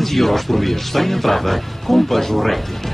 15 euros por mês sem entrada com Peugeot Reti.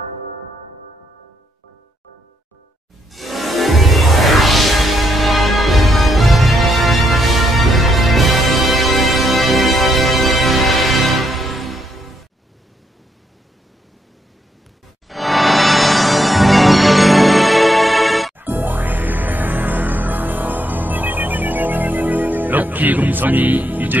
금성이 이제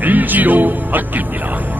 LG로 바뀝니다.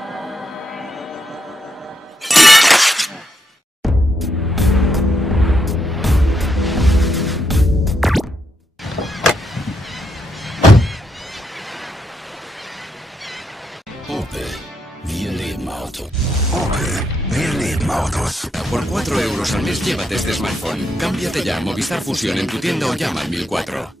Llévate este smartphone. Cámbiate ya a Movistar Fusión en tu tienda o llama al 1004.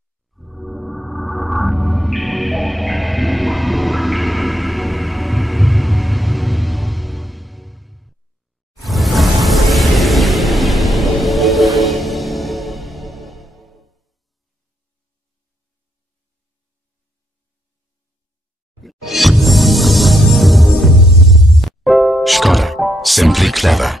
Simply clever.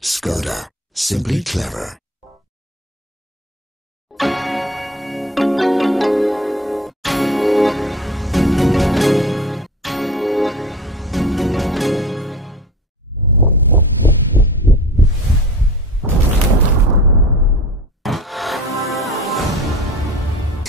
Skoda. Simply clever.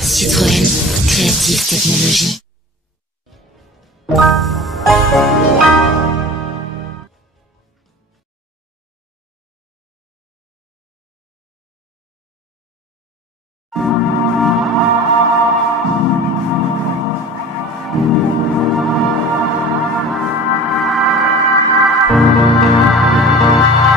Citroën, créative technologie.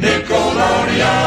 Nickelodeon.